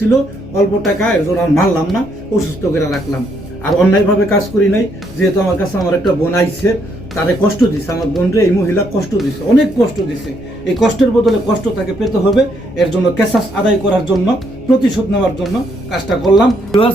ছিল, অল্প টাকা এর জন্য আর মারলাম না, অসুস্থ করে রাখলাম। আর অন্যায়ভাবে কাজ করি নাই, যেহেতু আমার কাছে আমার একটা বোন আইছে, তারে কষ্ট দিছে। আমার বোনরে এই মহিলা কষ্ট দিছে, অনেক কষ্ট দিছে। এই কষ্টের বদলে কষ্ট তাকে পেতে হবে, এর জন্য কেসাস আদায় করার জন্য, প্রতিশোধ নেওয়ার জন্য কাজটা করলাম।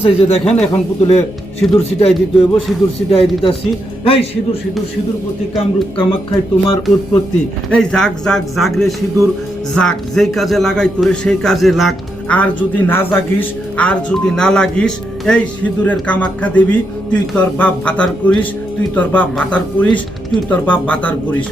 এই যে দেখেন, এখন পুতুলে সিঁদুর ছিটাই দিতে হইব, সিঁদুর ছিটাই দিতাছি। এই সিঁদুর সিঁদুর সিঁদুর প্রতি কামরূপ কামাখ্যায় তোমার উৎপত্তি। এই জাগ জাগ জাগরে সিঁদুর জাগ যেই কাজে লাগাই তোরে সেই কাজে লাগ। আর যদি না জাগিস, আর যদি না লাগিস, এই সিঁদুরের কামাখ্যা দেবী, তুই তোর বাপ ভাতার করিস, তুই তোর বাপ ভাতার করিস, তুই তোর বাপ ভাতার করিস।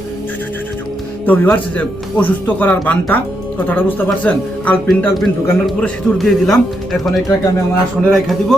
তো ভিভার্স যে অসুস্থ করার বানটা, কথাটা বুঝতে পারছেন? আলপিন টালপিন দোকানের উপরে সিঁদুর দিয়ে দিলাম। এখন এটাকে আমি আমার আসনে রাখা দিব।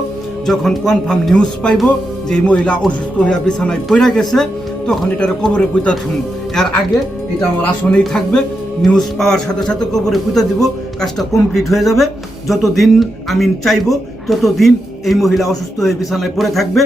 যখন কনফার্ম নিউজ পাইবো যে এই মহিলা অসুস্থ হয়ে বিছানায় পড়ে গেছে, তখন এটার কবরে পুঁতা থুম এর আগে এটা আমার আসনেই থাকবে। নিউজ পাওয়ার সাথে সাথে কবরে পুঁতা দিব, কাজটা কমপ্লিট হয়ে যাবে। যতদিন আমি চাইব, ততদিন এই মহিলা অসুস্থ হয়ে বিছানায় পড়ে থাকবে।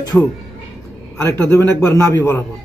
আরেকটা দেবেন একবার নাবি বরাবর।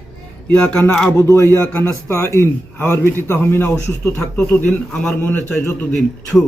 ইয়া কান্না আবুদু ইয়া কানাস্তা ইন হাওয়ার বেটি তাহমিনা অসুস্থ থাক ততদিন, আমার মনে চাই যতদিন। ছু,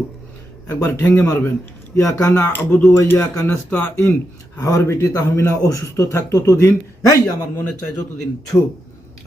একবার ঠেঙ্গে মারবেন। ইয়া কানা আবুদু ইয়া কানাস্তা ইন হাওয়ার বেটি তাহমিনা অসুস্থ থাক ততদিন। এই আমার মনে চাই যতদিন। ছু,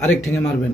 আরেক ঠেঙ্গে মারবেন।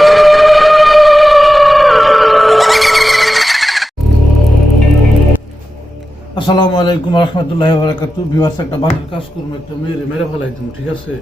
আসসালামু আলাইকুম রহমতুল্লাহ বারাকাতু ভিউয়ার্স একটা বানের কাজ করব একটা মেয়েরে মেরে ফেলাই তুমি ঠিক আছে?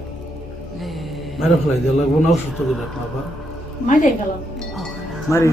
মেরে ফেলাই দিয়ে লাগবো না অসুস্থ করে রাখব আবার। মারি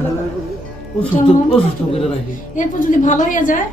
অসুস্থ অসুস্থ করে রাখি। এরপর যদি ভালো হয়ে যায়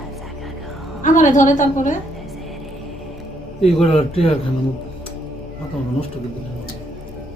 আমারে ধরে তারপরে? এই করে আর টিয়া খানা মুখ মাথা নষ্ট করে দিলে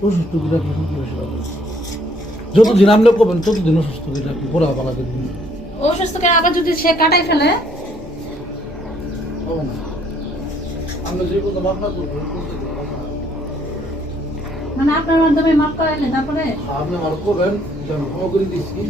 অসুস্থ করে রাখি কি অসুবিধা হবে? যতদিন আপনি করবেন ততদিন অসুস্থ করে রাখি পোড়া পালা করে দিন অসুস্থ করে আবার যদি সে কাটাই ফেলে হবে না। আমরা যে করব। মানে আপনার মাধ্যমে মাফ করাইলে তারপরে? আপনি আমার করবেন যে ক্ষমা করে দিচ্ছি।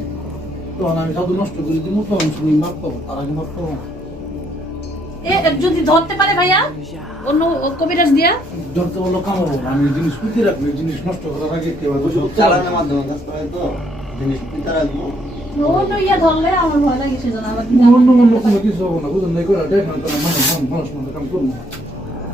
তখন আমি সাধু নষ্ট করে দিব তখন শুনি মাপ পাবো তার আগে মাপ পাবো এ যদি ধরতে পারে ভাইয়া অন্য কবিরাজ দিয়া? ধরতে বলল কামাবো না। আমি জিনিস পুঁতে রাখব জিনিস নষ্ট করার আগে কেউ চালানোর মাধ্যমে কাজ করে তো জিনিস পিতা রাখব। ইয়া মানে।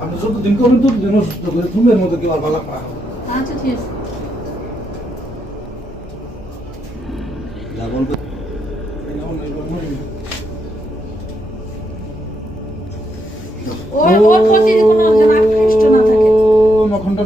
আপনি যতদিন করবেন ততদিন অসুস্থ করে তুমের মতো কেউ আর ভালো পায় আচ্ছা ঠিক আছে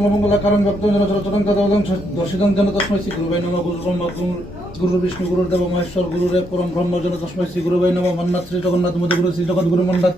মঙ্গলা কারণ ভক্ত জন চরচরং তদং দর্শিতং জন তস্মৈ শ্রী গুরুবাই নম গুরু ব্রহ্মা গুরু গুরু বিষ্ণু, গুরু দেব, মহেশ্বর, গুরু রে, পরম ব্রহ্ম জন তস্মৈ শ্রী গুরুবাই নম। মন্নাথ, শ্রী জগন্নাথ, মধু গুরু, শ্রী জগৎ গুরু মন্নাথ,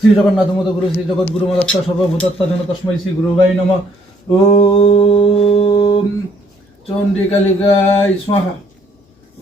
শ্রী জগন্নাথ, মধু গুরু, শ্রী জগৎ গুরু মদত্তা সর্বভূতত্তা জন তস্মৈ শ্রী গুরুবাই নম। ওম চণ্ডিকালিকায় স্বাহা।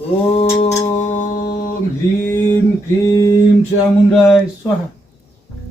ওম হ্রিম ক্রিম চামুণ্ডায় স্বাহা।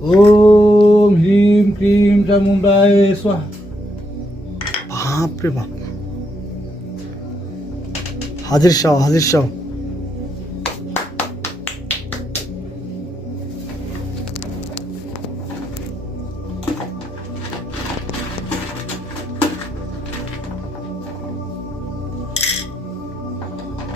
ওম হ্রিম ক্রিম চামুণ্ডায় স্বাহা। বাপরে বাপ। হাজির শাহ হাজির শাহ।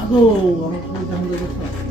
আদো আমার সবাই কেমন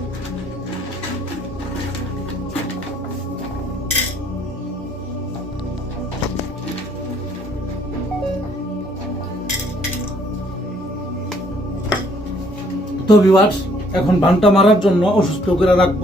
তো ভিউয়ার্স এখন বানটা মারার জন্য অসুস্থ করে রাখব।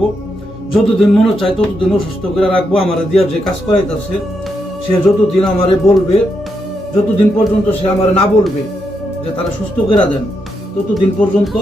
যতদিন মনে চায় ততদিন অসুস্থ করে রাখব। আমার দিয়া যে কাজ করাইতেছে, সে যতদিন আমারে বলবে, যতদিন পর্যন্ত সে আমারে না বলবে যে তারা সুস্থ করে দেন, ততদিন পর্যন্ত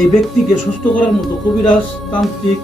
এই ব্যক্তিকে সুস্থ করার মতো কবিরাজ তান্ত্রিক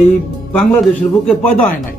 এই বাংলাদেশের বুকে পয়দা হয় নাই।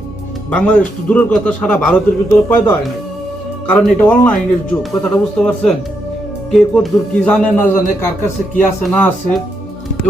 বাংলাদেশ তো দূরের কথা, সারা ভারতের ভিতরে পয়দা হয় নাই। কারণ এটা অনলাইনের যুগ, কথাটা বুঝতে পারছেন? কে কদ্দূর কি জানে, না জানে, কার কাছে কি আছে, না আছে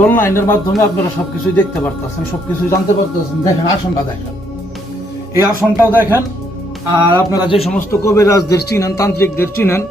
অনলাইনের মাধ্যমে আপনারা সবকিছুই দেখতে পারতেছেন সবকিছু জানতে পারতেছেন। দেখেন, আসনটা দেখেন। এই আসনটাও দেখেন, আর আপনারা যে সমস্ত কবিরাজদের চিনেন, তান্ত্রিকদের চিনেন,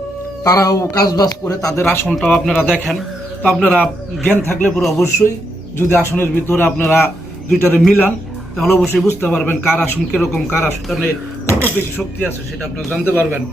তারাও কাজ কাজবাজ করে তাদের আসনটাও আপনারা দেখেন। তো আপনারা জ্ঞান থাকলে পরে অবশ্যই যদি আসনের ভিতরে আপনারা দুইটারে মিলান, তাহলে অবশ্যই বুঝতে পারবেন কার আসন কীরকম, কার আসনে কত বেশি শক্তি আছে সেটা আপনারা জানতে পারবেন।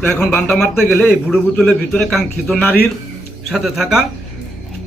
তো এখন বানটা মারতে গেলে এই বুড়ো বুতুলের ভিতরে কাঙ্ক্ষিত নারীর সাথে থাকা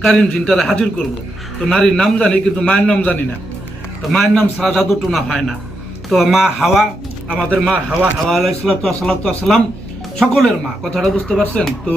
কারিম জিনটারে হাজির করব। তো নারীর নাম জানি, কিন্তু মায়ের নাম জানি না। তো মায়ের নাম ছাড়া জাদু টোনা হয় না। তো মা হাওয়া, আমাদের মা হাওয়া হাওয়া আলাইসালাম সকলের মা। কথাটা বুঝতে পারছেন? তো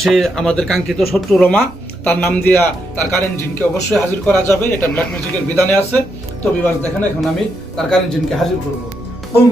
সে আমাদের কাঙ্ক্ষিত শত্রুর মা। তার নাম দিয়া তার কারেন্ট জিনকে অবশ্যই হাজির করা যাবে। এটা ব্ল্যাক মিউজিকের বিধানে আছে। তো বিবাস দেখেন, এখন আমি তার কারেন্ট জিনকে হাজির করব।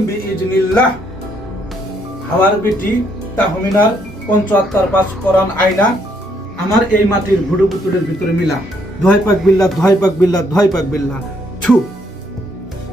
বি ইজনিল্লাহ হাওয়ার বেটি তাহমিনার পঞ্চাত্তর পাঁচ করান আয়না। আমার এই মাটির ভুডু পুতুলের ভিতরে মিলা। ধয় পাক বিল্লা, ধয় পাক বিল্লা, ধয় পাক বিল্লা। ছু।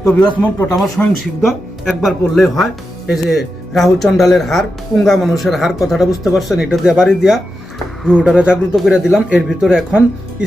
তো বিবাস মন্ত্রটা আমার স্বয়ং সিদ্ধ একবার পড়লে হয়। এই যে রাহু চন্ডালের হার, পুঙ্গা মানুষের হার, কথাটা বুঝতে পারছেন? এটা দিয়ে বাড়ি দিয়া রুহটারে জাগ্রত করে দিলাম। এর ভিতরে এখন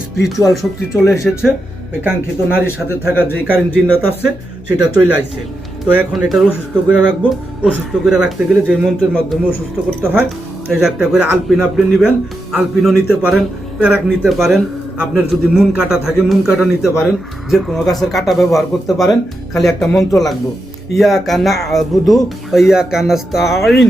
স্পিরিচুয়াল শক্তি চলে এসেছে। ওই কাঙ্ক্ষিত নারীর সাথে থাকা যে কারেন্ট জিন্নাত আছে, সেটা চলে আসছে তো এখন এটার অসুস্থ করে রাখব। অসুস্থ করে রাখতে গেলে যে মন্ত্রের মাধ্যমে অসুস্থ করতে হয়, এই যে একটা করে আলপিন আপনি নেবেন। আলপিনও নিতে পারেন, প্যারাক নিতে পারেন। আপনার যদি মুন কাটা থাকে, মুন কাটা নিতে পারেন। যে কোনো গাছের কাটা ব্যবহার করতে পারেন। খালি একটা মন্ত্র লাগবো। ইয়া কানা বুধু ইয়া কানাস্তাইন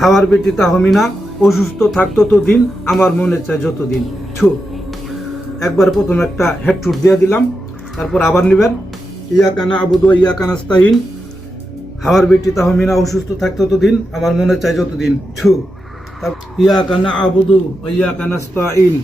হাওয়ার বেটি তাহমিনা, অসুস্থ থাকতো তো দিন আমার মনে চায় যতদিন। ছু। একবার প্রথম একটা হেডশুট দিয়ে দিলাম, তারপর আবার নেবেন। ইয়া কানা আবুদু ইয়া কানাস্তাইন হাওয়ার বেটি তাহমিনা অসুস্থ থাকতো তো দিন আমার মনে চায় যতদিন। ছু। তার- ইয়া কানা আবুদু ইয়া কানাস্তাইন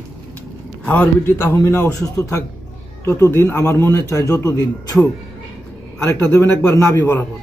হাওয়ার বেটি তাহমিনা অসুস্থ থাক ততদিন, আমার মনে চায় যতদিন। ছু। আরেকটা দেবেন একবার নাবি বরাবর।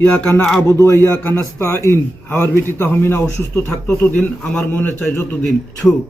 ইয়া কানা আবুদু ইয়া কানাস্তা ইন হাওয়ার বেটি তাহমিনা অসুস্থ থাক ততদিন, আমার মনে চায় যতদিন। ছু।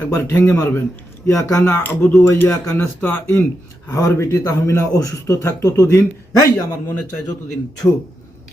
একবার ঠেঙ্গে মারবেন। ইয়া কানা আবুদু ইয়া কানাস্তা ইন হাওয়ার বেটি তাহমিনা অসুস্থ থাক ততদিন। এই আমার মনে চায় যতদিন, ছু।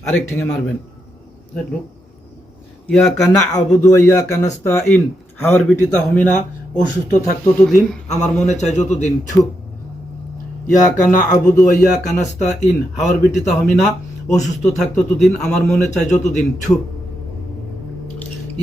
আরেক ঠেঙ্গে মারবেন। ইয়া কানা আবুদু ইয়া কানাস্তা ইন হাওয়ার বিটি তাহমিনা অসুস্থ থাকতো ততদিন। আমার মনে চায় যতদিন ছুক ইয়া কানা আবুদু ইয়া কানাস্তা ইন হাওয়ার বিটি তাহমিনা অসুস্থ থাকতো ততদিন। আমার মনে চায় যতদিন ছুক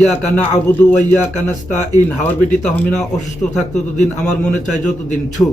ইয়া কানা আবুদু ইয়া কানাস্তা ইন হাওয়ার বিটি তাহমিনা অসুস্থ থাকতো ততদিন আমার মনে চায় যতদিন, ছু,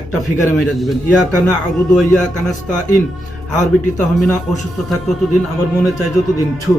একটা ফিগারে মেরে দিবেন। ইয়া কানা আবুদু ইয়া কানাস্তা ইন হাওয়ার বিটি তাহমিনা অসুস্থ থাকতো ততদিন আমার মনে চায় যতদিন, ছু,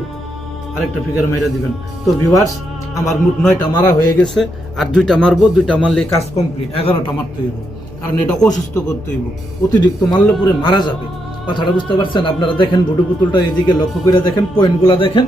আরেকটা ফিগার মেরে দিবেন। তো ভিউয়ার্স আমার মোট নয়টা মারা হয়ে গেছে, আর দুইটা মারবো, দুইটা মারলে কাজ কমপ্লিট এগারোটা মারতে হইব, কারণ এটা অসুস্থ করতে হইব। অতিরিক্ত মারলে পরে মারা যাবে। কথাটা বুঝতে পারছেন? আপনারা দেখেন, ভুটু পুতুলটা এদিকে লক্ষ্য করে দেখেন, পয়েন্টগুলো দেখেন।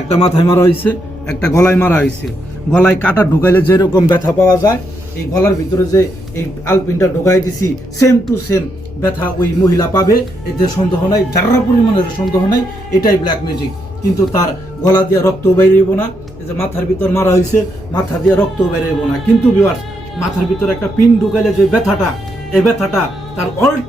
একটা মাথায় মারা হয়েছে, একটা গলায় মারা হয়েছে। গলায় কাটা ঢুকাইলে যেরকম ব্যথা পাওয়া যায়, এই গলার ভিতরে যে এই আলপিনটা ঢুকাই দিছি সেম টু সেম ব্যথা ওই মহিলা পাবে। এতে সন্দেহ নাই যারা পরিমাণে সন্দেহ নাই, এটাই ব্ল্যাক ম্যাজিক কিন্তু তার গলা দিয়ে রক্ত বেরিয়েব না, এই যে মাথার ভিতর মারা হয়েছে মাথা দিয়ে রক্ত বেরিয়েব না। কিন্তু বিভার্স মাথার ভিতর একটা পিন ঢুকাইলে যে ব্যথাটা এই ব্যথাটা তার অল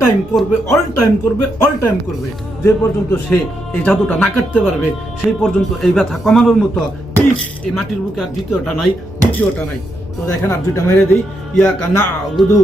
টাইম করবে অল টাইম করবে অল টাইম করবে। যে পর্যন্ত সে এই জাদুটা না কাটতে পারবে, সেই পর্যন্ত এই ব্যথা কমানোর মতো বিষ এই মাটির বুকে আর দ্বিতীয়টা নাই দ্বিতীয়টা নাই। তো দেখেন আর দুইটা মেরে দিই। ইয়া কানা গুদু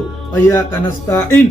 ইয়া কানাস্তা ইন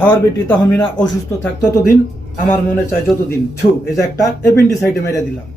হাওয়ার বেটি, তাহমিনা অসুস্থ থাক ততদিন, আমার মনে চায় যতদিন। ছু, এই যে একটা এপেন্ডিসাইটে মেরে দিলাম।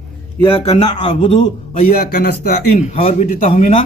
ইয়া কান্না আবুদু ইয়া কানাস্তা ইন হাওয়ার বেটি, তাহমিনা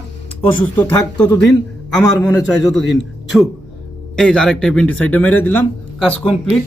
অসুস্থ থাক ততদিন, আমার মনে চায় যতদিন। ছু এই যে আরেকটা এপেন্ডিসাইটে মেরে দিলাম। কাজ কমপ্লিট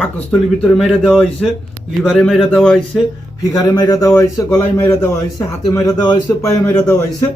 পাকস্থলীর ভিতরে মেরে দেওয়া হয়েছে, লিভারে মেরে দেওয়া হয়েছে, ফিগারে মেরে দেওয়া হয়েছে, গলায় মেরে দেওয়া হয়েছে, হাতে মেরে দেওয়া হয়েছে, পায়ে মেরে দেওয়া হয়েছে।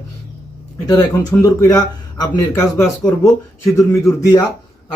এটার এখন সুন্দর কইরা আপনি কাজ বাজ করব, সিঁদুর মিদুর দিয়া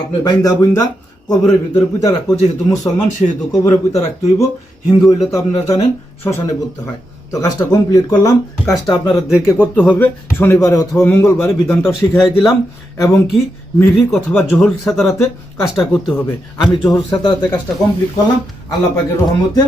আপনি বাইন্দা বুইন্দা কবরের ভিতরে পুঁতা রাখব। যেহেতু মুসলমান, সেহেতু কবরে পুঁতা রাখতে হইব। হিন্দু হইলে তো আপনারা জানেন, শ্মশানে পড়তে হয়। তো কাজটা কমপ্লিট করলাম। কাজটা আপনারা দেখে করতে হবে। শনিবারে অথবা মঙ্গলবারে বিধানটাও শিখাই দিলাম এবং কি মিরিক অথবা জহর সেতারাতে কাজটা করতে হবে। আমি জহর সেতারাতে কাজটা কমপ্লিট করলাম। আল্লাহ পাকের রহমতে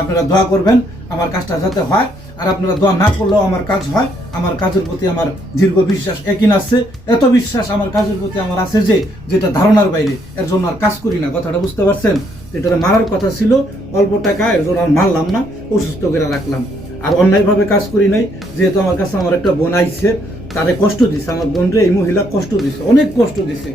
আপনারা দোয়া করবেন আমার কাজটা যাতে হয়। আর আপনারা দোয়া না করলেও আমার কাজ হয়। আমার কাজের প্রতি আমার দীর্ঘ বিশ্বাস একই আছে। এত বিশ্বাস আমার কাজের প্রতি আমার আছে যে, যেটা ধারণার বাইরে। এর জন্য আর কাজ করি না। কথাটা বুঝতে পারছেন? এটা মারার কথা ছিল। অল্প টাকা এর জন্য আর মারলাম না। অসুস্থ করে রাখলাম। আর অন্যায়ভাবে কাজ করি নাই, যেহেতু আমার কাছে আমার একটা বোন আইছে, তারে কষ্ট দিছে, আমার বোনরে এই মহিলা কষ্ট দিছে, অনেক কষ্ট দিছে।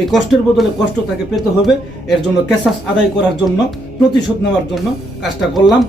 এই কষ্টের বদলে কষ্ট তাকে পেতে হবে, এর জন্য কেসাস আদায় করার জন্য, প্রতিশোধ নেওয়ার জন্য কাজটা করলাম।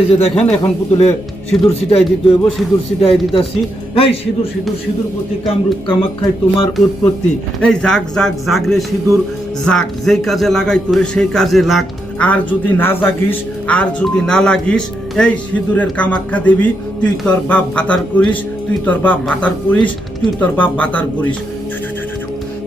এই যে দেখেন, এখন পুতুলে সিঁদুর ছিটাই দিতে হইব, সিঁদুর ছিটাই দিতাছি। এই সিঁদুর সিঁদুর সিঁদুর প্রতি কামরূপ কামাখ্যায় তোমার উৎপত্তি। এই জাগ জাগ জাগরে সিঁদুর জাগ যেই কাজে লাগাই তোরে, সেই কাজে লাগ। আর যদি না জাগিস, আর যদি না লাগিস, এই সিঁদুরের কামাখ্যা দেবী, তুই তোর বাপ ভাতার করিস, তুই তোর বাপ ভাতার করিস, তুই তোর বাপ ভাতার করিস।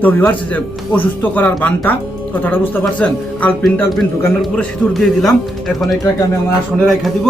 তো ভিভার্স যে অসুস্থ করার বানটা, কথাটা বুঝতে পারছেন? আলপিন টালপিন দোকানের উপরে সিঁদুর দিয়ে দিলাম। এখন এটাকে আমি আমার আসনে রেখে দিব।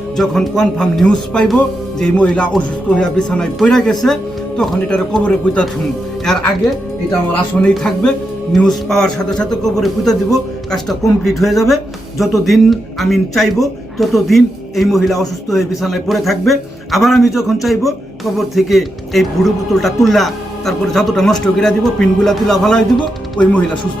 যখন কনফার্ম নিউজ পাইব যে এই মহিলা অসুস্থ হয়ে বিছানায় পড়ে গেছে, তখন এটার কবরে পুঁতা থুম। এর আগে এটা আমার আসনেই থাকবে। নিউজ পাওয়ার সাথে সাথে কবরে পুঁতা দিব, কাজটা কমপ্লিট হয়ে যাবে। যতদিন আমি চাইব, ততদিন এই মহিলা অসুস্থ হয়ে বিছানায় পড়ে থাকবে। আবার আমি যখন চাইব, কবর থেকে এই বুড়ো পুতুলটা তুললা, তারপরে যতটা নষ্ট করে দিব, পিনগুলা তুলা ভালো হয়ে দিব, ওই মহিলা সুস্থ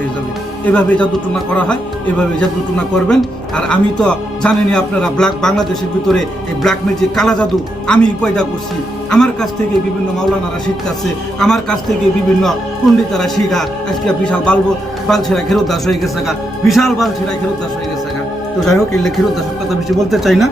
হয়ে যাবে। এভাবে জাদুটুনা করা হয়, এভাবে জাদুটুনা করবেন। আর আমি তো জানেনই আপনারা ব্ল্যাক বাংলাদেশের ভিতরে এই ব্ল্যাক ম্যাজিক কালা জাদু আমি পয়দা করছি। আমার কাছ থেকে বিভিন্ন মাওলানারা শিখতেছে আমার কাছ থেকে বিভিন্ন পণ্ডিতারা শিখা আজকে বিশাল বালব বালছেরা খেরত দাস হয়ে গেছে গা। বিশাল বালছেরা খেরত দাস হয়ে গেছে গা। তো যাই হোক, এলে খেরত দাসের কথা বেশি বলতে চাই না।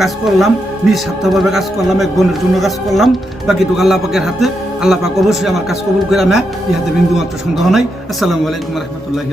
কাজ করলাম, নিঃস্বার্থভাবে কাজ করলাম, এক বোনের জন্য কাজ করলাম। বাকিটুকু আল্লাহ পাকের হাতে। আল্লাহ পাক অবশ্যই আমার কাজ কবুল করে না ইহাতে বিন্দু মাত্র সন্দেহ নাই। আসসালামু আলাইকুম রহমতুল্লাহি